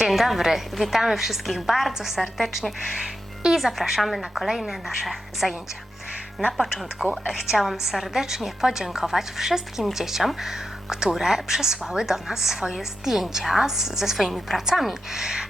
Dzień dobry, witamy wszystkich bardzo serdecznie i zapraszamy na kolejne nasze zajęcia. Na początku chciałam serdecznie podziękować wszystkim dzieciom, które przesłały do nas swoje zdjęcia z, ze swoimi pracami.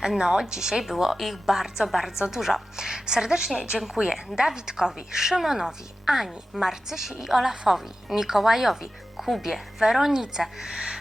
No, dzisiaj było ich bardzo, bardzo dużo. Serdecznie dziękuję Dawidkowi, Szymonowi, Ani, Marcysi i Olafowi, Mikołajowi, Kubie, Weronice,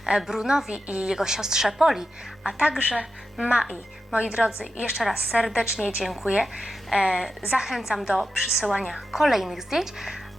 e, Brunowi i jego siostrze Poli, a także Mai. Moi drodzy, jeszcze raz serdecznie dziękuję. E, Zachęcam do przysyłania kolejnych zdjęć,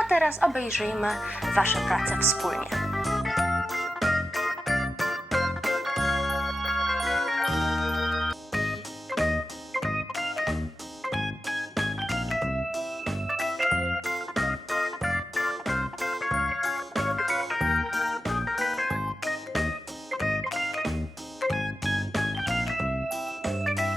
a teraz obejrzyjmy Wasze prace wspólnie.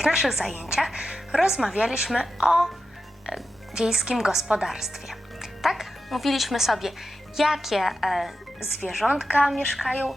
Ostatnich naszych zajęciach rozmawialiśmy o e, wiejskim gospodarstwie. Tak? Mówiliśmy sobie, jakie e, zwierzątka mieszkają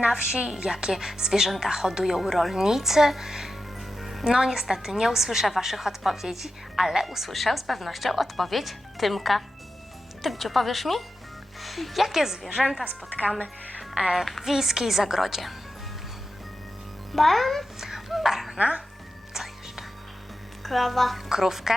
na wsi, jakie zwierzęta hodują rolnicy. No niestety nie usłyszę Waszych odpowiedzi, ale usłyszę z pewnością odpowiedź Tymka. Tymciu, powiesz mi, jakie zwierzęta spotkamy e, w wiejskiej zagrodzie? Baran, Barana. Krowa, Krówkę,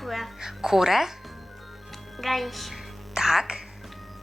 kura, kurę. gęś, Tak,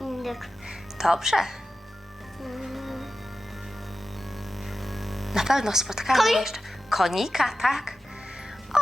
indyk, dobrze. Na pewno spotkamy jeszcze konika, tak?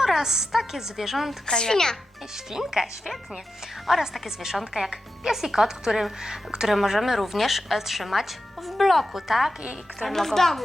Oraz takie zwierzątka Świnia. jak... Świnkę, świetnie. Oraz takie zwierzątka jak pies i kot, które możemy również e, trzymać w bloku, tak? I które albo w mogą... domu.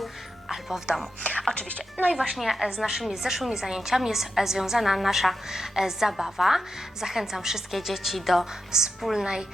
Albo w domu. Oczywiście. No i właśnie e, z naszymi zeszłymi zajęciami jest e, związana nasza e, zabawa. Zachęcam wszystkie dzieci do wspólnej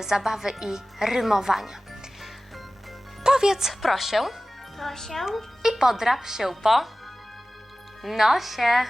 zabawy i rymowania. Powiedz proszę Proszę, i podrap się po nosie.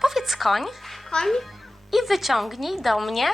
Powiedz koń koń, i wyciągnij do mnie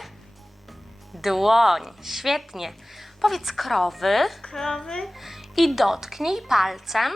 dłoń. Świetnie. Powiedz krowy krowy, i dotknij palcem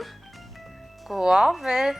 głowy.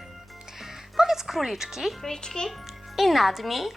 Powiedz króliczki króliczki, i nadmij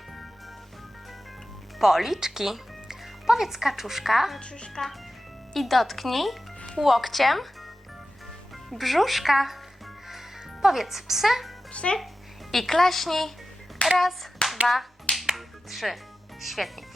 policzki. Powiedz kaczuszka kaczuszka, i dotknij łokciem brzuszka. Powiedz psy psy, i klaśnij. Raz, dwa, trzy. Świetnie.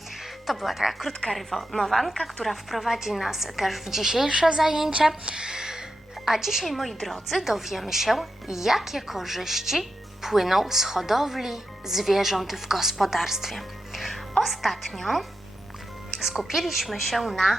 To była taka krótka rymowanka, która wprowadzi nas też w dzisiejsze zajęcie. A dzisiaj, moi drodzy, dowiemy się, jakie korzyści płyną z hodowli zwierząt w gospodarstwie. Ostatnio skupiliśmy się na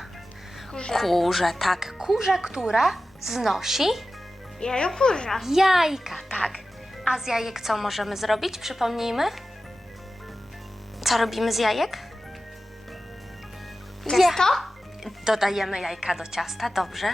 kurza, kurze, tak, kurze, która znosi jajo kurza, Jajka, tak. A z jajek co możemy zrobić? Przypomnijmy. Co robimy z jajek? Ciasto, Dodajemy jajka do ciasta, dobrze.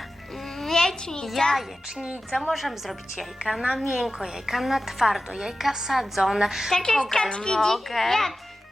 jajecznica, Jajecznicę, możemy zrobić jajka na miękko, jajka na twardo, jajka sadzone. takie skaczki, mogę.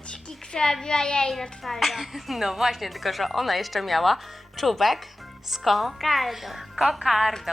jadźki, która biła jaj na twardo, No właśnie, tylko że ona jeszcze miała czubek z ko kaldo, kokardą.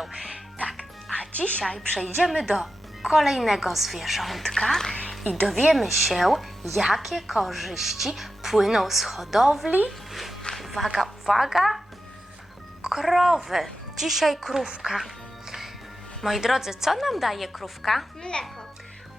Tak, a dzisiaj przejdziemy do kolejnego zwierzątka i dowiemy się, jakie korzyści płyną z hodowli. Uwaga, uwaga, krowy. Dzisiaj krówka. Moi drodzy, co nam daje krówka? mleko,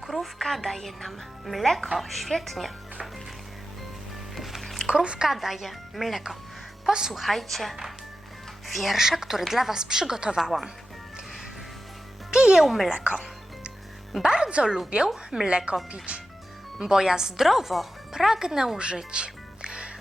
Krówka daje nam mleko, świetnie. Krówka daje mleko. Posłuchajcie wiersza, który dla Was przygotowałam. Piję mleko. Bardzo lubię mleko pić, bo ja zdrowo pragnę żyć.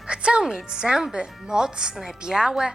Chcę mieć zęby mocne, białe,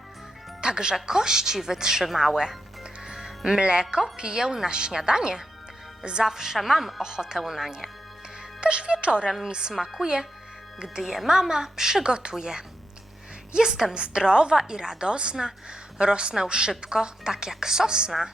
także kości wytrzymałe. Mleko piję na śniadanie, zawsze mam ochotę na nie. Też wieczorem mi smakuje, gdy je mama przygotuje. Jestem zdrowa i radosna, rosnę szybko, tak jak sosna.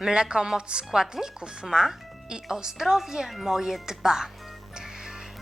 Mleko moc składników ma i o zdrowie moje dba.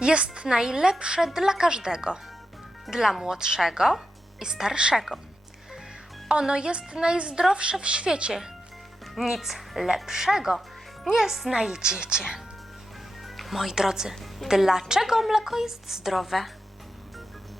Jest najlepsze dla każdego, dla młodszego i starszego. Ono jest najzdrowsze w świecie. Nic lepszego nie znajdziecie. Moi drodzy, dlaczego mleko jest zdrowe?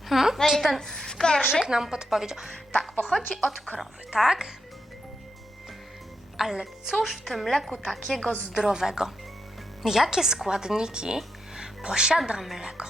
Hmm? No Czy ten krowy? wierszyk nam podpowiedział? Tak, pochodzi od krowy, tak? Ale cóż w tym mleku takiego zdrowego? Jakie składniki posiada mleko?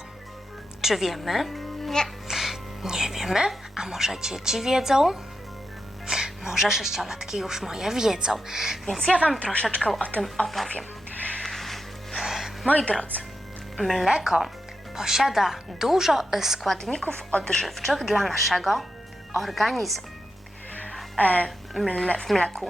Czy wiemy? Nie. Nie wiemy, a może dzieci wiedzą? Może sześciolatki już moje wiedzą, więc ja Wam troszeczkę o tym opowiem. Moi drodzy, mleko posiada dużo e, składników odżywczych dla naszego organizmu. E, w mleku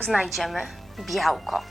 znajdziemy białko,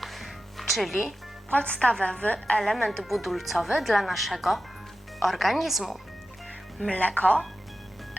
czyli podstawowy element budulcowy dla naszego organizmu. Mleko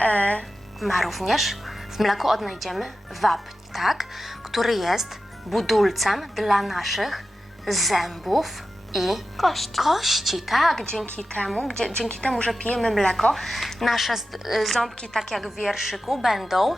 e, ma również, w mleku odnajdziemy wapń, tak? który jest budulcem dla naszych zębów i Kości. kości, tak, dzięki temu, gdzie, dzięki temu, że pijemy mleko, nasze z- y, ząbki, tak jak w wierszyku, będą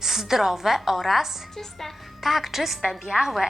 zdrowe oraz Czyste. tak, czyste, białe.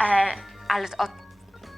E, ale od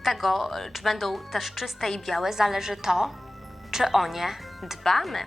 tego, czy będą też czyste i białe, zależy to, czy o nie dbamy.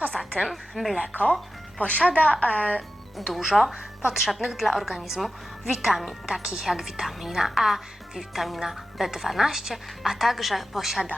Poza tym mleko posiada e, dużo potrzebnych dla organizmu witamin, takich jak witamina A, witamina B12, a także posiada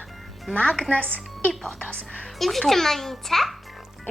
magnez i potas. I Któ- witamin C?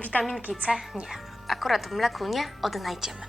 Witaminki C nie. Akurat w mleku nie odnajdziemy.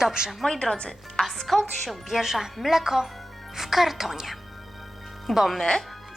Dobrze, moi drodzy, a skąd się bierze mleko w kartonie? Bo my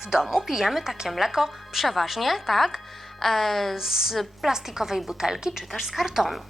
w domu pijemy takie mleko przeważnie, tak, e, z plastikowej butelki czy też z kartonu,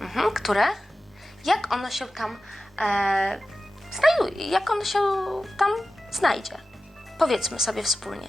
mhm, które, jak ono się tam e, znajduje, jak ono się tam znajdzie? Powiedzmy sobie wspólnie.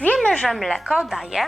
Wiemy, że mleko daje.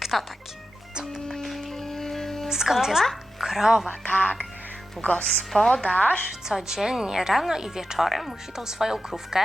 Kto taki? Mm, Skąd krowa? jest? Krowa, tak. Gospodarz codziennie, rano i wieczorem musi tą swoją krówkę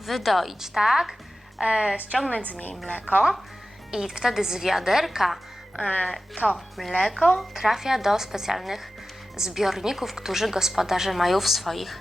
wydoić, tak? E, ściągnąć z niej mleko i wtedy z wiaderka e, to mleko trafia do specjalnych zbiorników, którzy gospodarze mają w swoich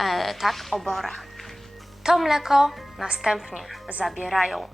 e, tak oborach. To mleko następnie zabierają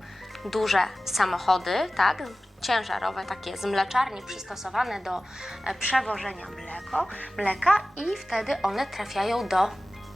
duże samochody, tak, ciężarowe, takie z mleczarni przystosowane do e, przewożenia mleko, mleka i wtedy one trafiają do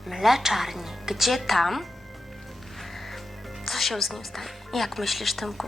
mleczarni, gdzie tam co się z nim stanie? Jak myślisz, Tymku?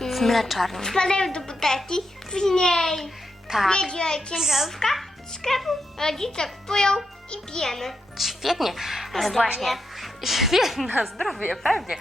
W mleczarni. Wkładają do butelki, później Tak. jedzie ciężarówka z sklepu, rodzice kupują i pijemy. Świetnie, ale zdrowie. właśnie. Świetnie, na zdrowie, pewnie.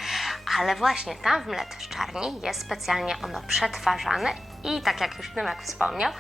Ale właśnie tam w mleczarni jest specjalnie ono przetwarzane i tak jak już Tymek wspomniał,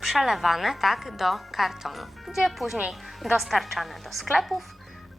przelewane tak do kartonu, gdzie później dostarczane do sklepów,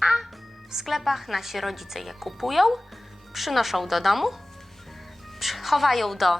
a w sklepach nasi rodzice je kupują, przynoszą do domu, chowają do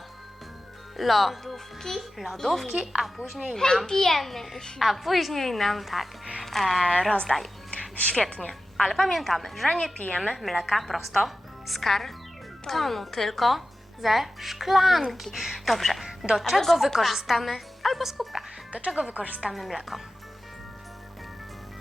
lo, Lodówki. lodówki, a później I... nam Hej, pijemy. a później nam tak e, rozdają. Świetnie, ale pamiętamy, że nie pijemy mleka prosto z kartonu, tylko ze szklanki. Dobrze, do czego z kubka. wykorzystamy, albo z kubka, do czego wykorzystamy mleko?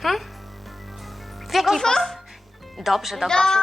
Hmm? W jakiej gofrów? pos- Dobrze, do Do... gofrów.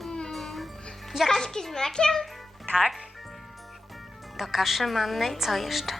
Mm, Jaki? Kaszki z mlekiem? Tak. Do kaszy mannej, co jeszcze?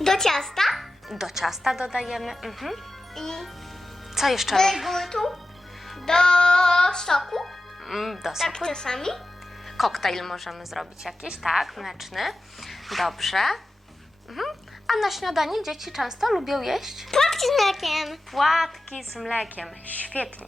Do ciasta Do ciasta dodajemy. Mhm. i Co jeszcze? do jogurtu, do soku, Mm, Do tak soku. czasami. Koktajl możemy zrobić jakiś, tak, mleczny. Dobrze. Mhm. A na śniadanie dzieci często lubią jeść Płatki z mlekiem. płatki z mlekiem. Świetnie.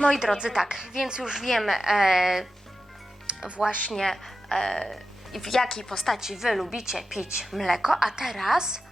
Moi drodzy, tak, więc już wiemy, e, właśnie e, w jakiej postaci Wy lubicie pić mleko, a teraz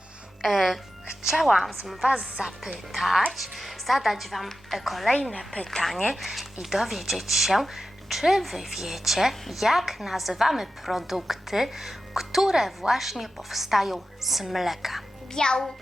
e, chciałam Was zapytać, zadać Wam kolejne pytanie i dowiedzieć się, czy Wy wiecie, jak nazywamy produkty, które właśnie powstają z mleka. Biał.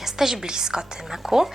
Jesteś blisko, Tymeku.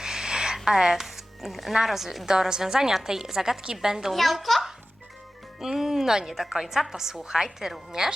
E, w, na roz, do rozwiązania tej zagadki będą mi Białko? No nie do końca, posłuchaj, ty również.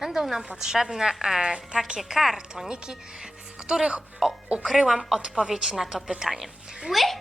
Będą nam potrzebne e, takie kartoniki, w których o, ukryłam odpowiedź na to pytanie.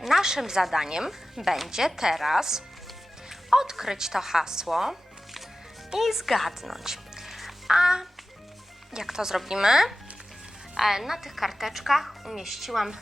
Naszym zadaniem będzie teraz odkryć to hasło i zgadnąć. A jak to zrobimy? E, na tych karteczkach umieściłam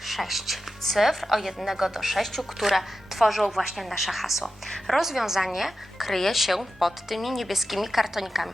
sześć cyfr od 1 do 6, które tworzą właśnie nasze hasło. Rozwiązanie kryje się pod tymi niebieskimi kartonikami.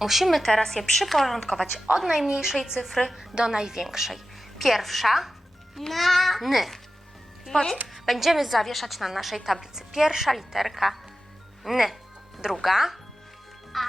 Musimy teraz je przyporządkować od najmniejszej cyfry do największej. Pierwsza Na. Ny. Pod, będziemy zawieszać na naszej tablicy. Pierwsza literka Ny. Druga. A.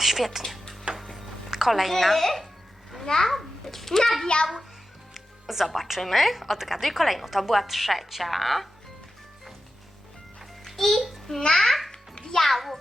Świetnie. Kolejna. Na. Na biał. Zobaczymy. Odgaduj kolejną. To była trzecia. I na biał.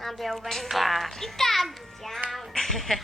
Na będzie. Tak. I tak.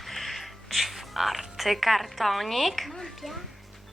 Czwarty kartonik. Na.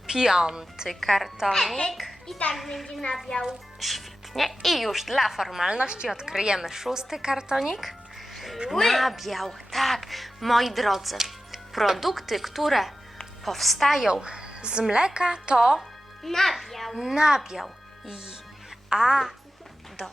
Piąty kartonik. I tak będzie na. Świetnie. I już dla formalności odkryjemy szósty kartonik. Nabiał. Tak, moi drodzy. Produkty, które powstają z mleka to Na biał. nabiał. I, a do.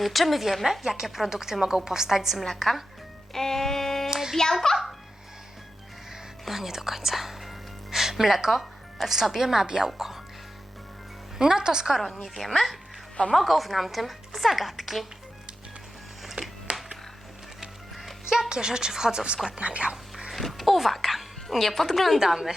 Y, Czy my wiemy, jakie produkty mogą powstać z mleka? Eee, białko? No nie do końca. Mleko w sobie ma białko. No to skoro nie wiemy, pomogą w nam tym zagadki. Jakie rzeczy wchodzą w skład nabiału? Uwaga, nie podglądamy.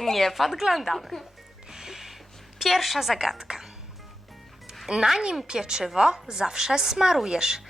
nie podglądamy. Pierwsza zagadka. Na nim pieczywo zawsze smarujesz.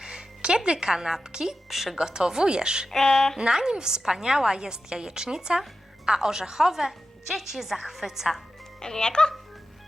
Kiedy kanapki przygotowujesz? Eee, Na nim wspaniała jest jajecznica, a orzechowe dzieci zachwyca. mleko?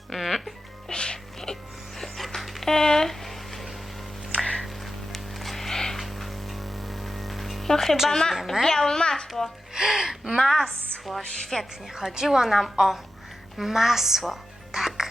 Mm. Eee, no chyba ma białe masło. Masło, świetnie. Chodziło nam o masło. Tak,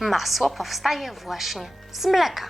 masło powstaje właśnie z mleka.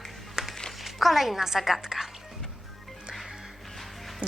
Kolejna zagadka.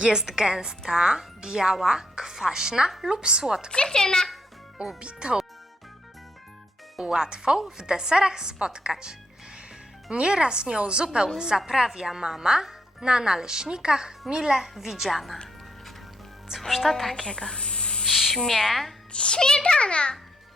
Jest gęsta, biała, kwaśna lub słodka. Cytryna. ubitą łatwą w deserach spotkać. Nieraz nią zupę zaprawia mama, na naleśnikach mile widziana. Cóż to takiego? Śmie? Śmietana.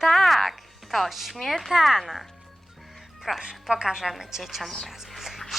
Tak, to śmietana. Proszę, pokażemy dzieciom raz.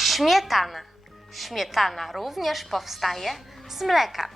Śmietana. Śmietana również powstaje z mleka.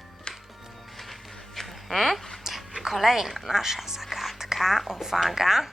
Mhm. Kolejna nasza zagadka. Uwaga.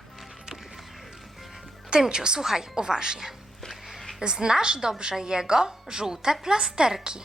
Tymciu, słuchaj uważnie. Znasz dobrze jego żółte plasterki.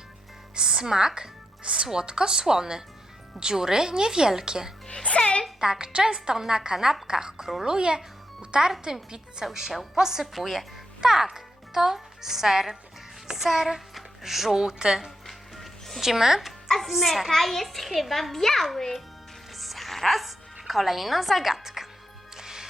Smak słodko-słony. Dziury niewielkie. Ser. Tak często na kanapkach króluje, utartym pizzę się posypuje. Tak, to ser. Ser żółty. Widzimy? A z mleka jest chyba biały. Zaraz, kolejna zagadka.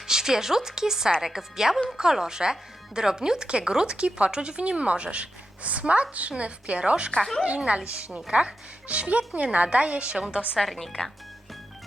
Świeżutki serek w białym kolorze, drobniutkie grudki poczuć w nim możesz. Smaczny w pierożkach i naleśnikach, świetnie nadaje się do sernika.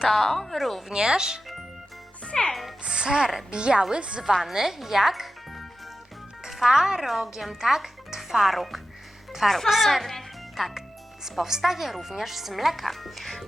To również Ser. ser biały zwany jak twarogiem, tak? Twaróg. Twaróg. Ser, Twarożek. tak, z- powstaje również z mleka.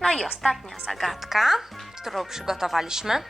No i ostatnia zagadka, którą przygotowaliśmy.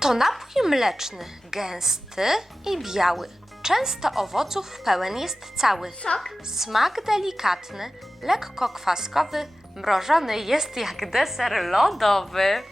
To napój mleczny, gęsty i biały. Często owoców pełen jest cały. Sok. Smak delikatny, lekko kwaskowy, Mrożony jest jak deser lodowy.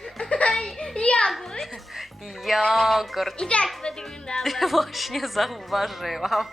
Jogurt. Jogurt. I tak wyglądała. Właśnie zauważyłam.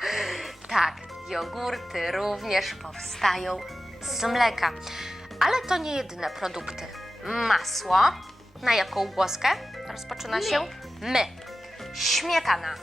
Tak, jogurty również powstają z mleka. Ale to nie jedyne produkty. Masło. Na jaką głoskę rozpoczyna się? My. Śmietana.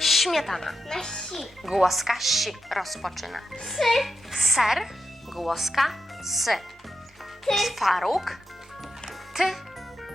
Śmietana. Na si. Głoska si rozpoczyna. Sy. Ser. Głoska sy. Ty. Twaróg. Ty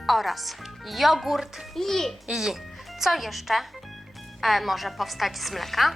oraz jogurt I. i co jeszcze e, może powstać z mleka?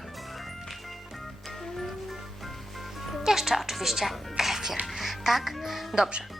Jeszcze oczywiście kefir, tak? Dobrze.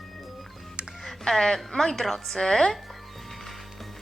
E, moi drodzy,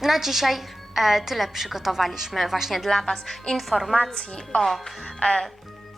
na dzisiaj e, tyle przygotowaliśmy właśnie dla Was informacji o e,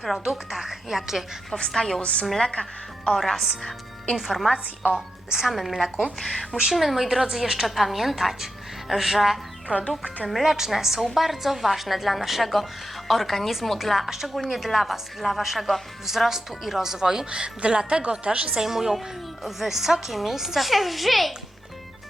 produktach, jakie powstają z mleka oraz informacji o samym mleku. Musimy, moi drodzy, jeszcze pamiętać, że produkty mleczne są bardzo ważne dla naszego organizmu, dla, a szczególnie dla Was, dla Waszego wzrostu i rozwoju. Dlatego też zajmują wysokie miejsce żyj.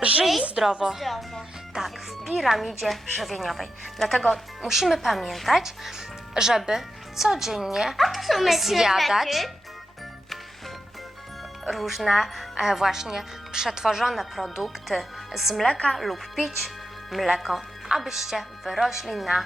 Żyj zdrowo. Zdrowo. tak, w piramidzie żywieniowej. Dlatego musimy pamiętać, żeby codziennie zjadać różne e, właśnie przetworzone produkty z mleka lub pić mleko, abyście wyrośli na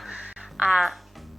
a,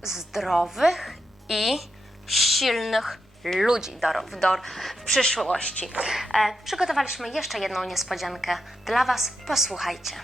zdrowych i silnych ludzi do, do, w przyszłości. E, przygotowaliśmy jeszcze jedną niespodziankę dla Was. Posłuchajcie.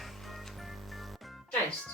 Cześć!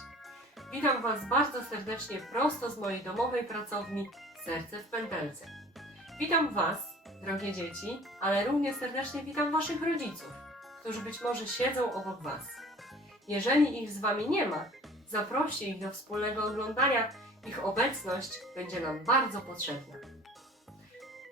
Witam Was bardzo serdecznie prosto z mojej domowej pracowni Serce w Pętelce. Witam Was, drogie dzieci, ale równie serdecznie witam Waszych rodziców, którzy być może siedzą obok Was. Jeżeli ich z Wami nie ma, zaproście ich do wspólnego oglądania. Ich obecność będzie nam bardzo potrzebna.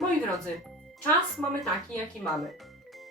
Moi drodzy, czas mamy taki, jaki mamy.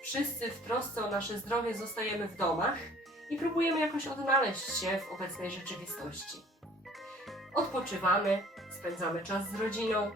Wszyscy w trosce o nasze zdrowie zostajemy w domach i próbujemy jakoś odnaleźć się w obecnej rzeczywistości. Odpoczywamy, spędzamy czas z rodziną,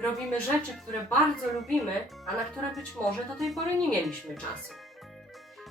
robimy rzeczy, które bardzo lubimy, a na które być może do tej pory nie mieliśmy czasu.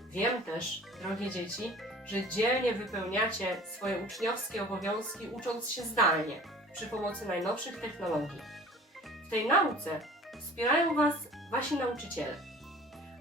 Wiem też, drogie dzieci, że dzielnie wypełniacie swoje uczniowskie obowiązki, ucząc się zdalnie przy pomocy najnowszych technologii. W tej nauce wspierają Was Wasi nauczyciele.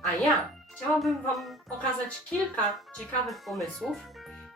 A ja chciałabym Wam pokazać kilka ciekawych pomysłów,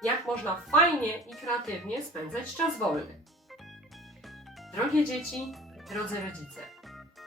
jak można fajnie i kreatywnie spędzać czas wolny. Drogie dzieci, drodzy rodzice,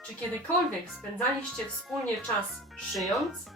czy kiedykolwiek spędzaliście wspólnie czas szyjąc?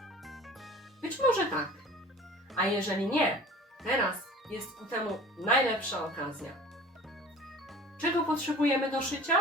Być może tak. A jeżeli nie, teraz jest ku temu najlepsza okazja. Czego potrzebujemy do szycia?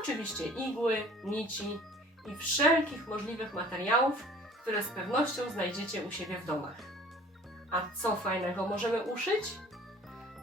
Oczywiście igły, nici i wszelkich możliwych materiałów, które z pewnością znajdziecie u siebie w domach. A co fajnego możemy uszyć?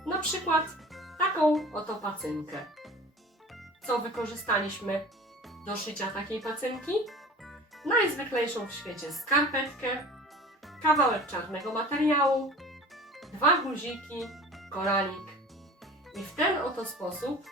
Na przykład taką oto pacynkę. Co wykorzystaliśmy do szycia takiej pacynki? Najzwyklejszą w świecie skarpetkę, kawałek czarnego materiału, dwa guziki, koralik. I w ten oto sposób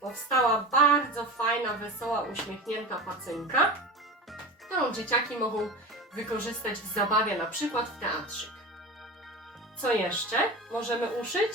powstała bardzo fajna, wesoła, uśmiechnięta pacynka, którą dzieciaki mogą wykorzystać w zabawie, na przykład w teatrzyk. Co jeszcze możemy uszyć?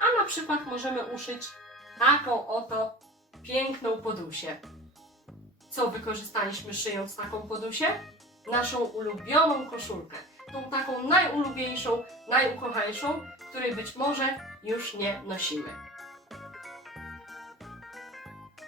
A na przykład możemy uszyć taką oto piękną podusię. Co wykorzystaliśmy szyjąc taką podusię? Naszą ulubioną koszulkę. Tą taką najulubieńszą, najukochańszą, której być może już nie nosimy.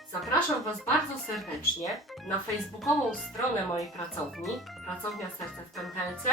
Zapraszam Was bardzo serdecznie na facebookową stronę mojej pracowni, Pracownia Serce w Pętelce.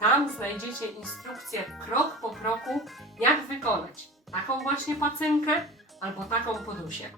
Tam znajdziecie instrukcję krok po kroku, jak wykonać taką właśnie pacynkę albo taką podusię.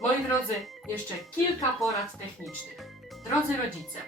Moi drodzy, jeszcze kilka porad technicznych. Drodzy rodzice,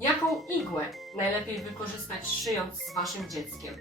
jaką igłę najlepiej wykorzystać szyjąc z Waszym dzieckiem?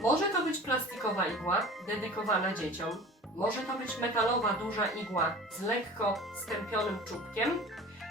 Może to być plastikowa igła dedykowana dzieciom, może to być metalowa duża igła z lekko stępionym czubkiem,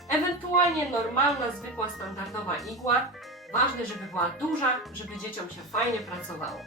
ewentualnie normalna, zwykła, standardowa igła. Ważne, żeby była duża, żeby dzieciom się fajnie pracowało.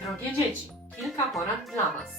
Drogie dzieci, kilka porad dla Was.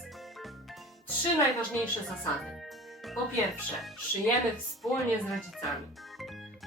Trzy najważniejsze zasady. Po pierwsze, szyjemy wspólnie z rodzicami.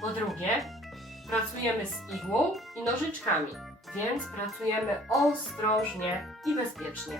Po drugie, pracujemy z igłą i nożyczkami, więc pracujemy ostrożnie i bezpiecznie.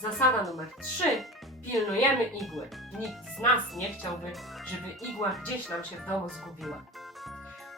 Zasada numer 3. Pilnujemy igły. Nikt z nas nie chciałby, żeby igła gdzieś nam się w domu zgubiła.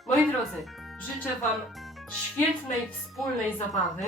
Moi drodzy, życzę Wam świetnej wspólnej zabawy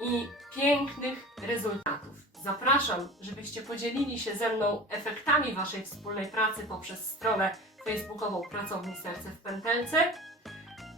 i pięknych rezultatów. Zapraszam, żebyście podzielili się ze mną efektami Waszej wspólnej pracy poprzez stronę facebookową Pracowni Serce w Pętelce.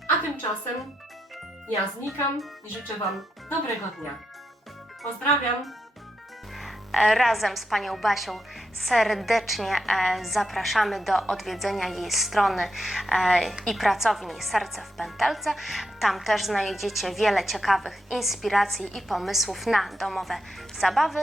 A tymczasem ja znikam i życzę Wam dobrego dnia. Pozdrawiam! E, Razem z panią Basią serdecznie e, zapraszamy do odwiedzenia jej strony e, i pracowni Serce w Pętelce. Tam też znajdziecie wiele ciekawych inspiracji i pomysłów na domowe zabawy.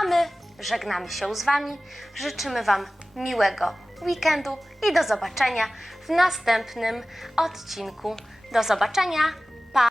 A my żegnamy się z Wami. Życzymy Wam miłego weekendu i do zobaczenia w następnym odcinku. Do zobaczenia, pa!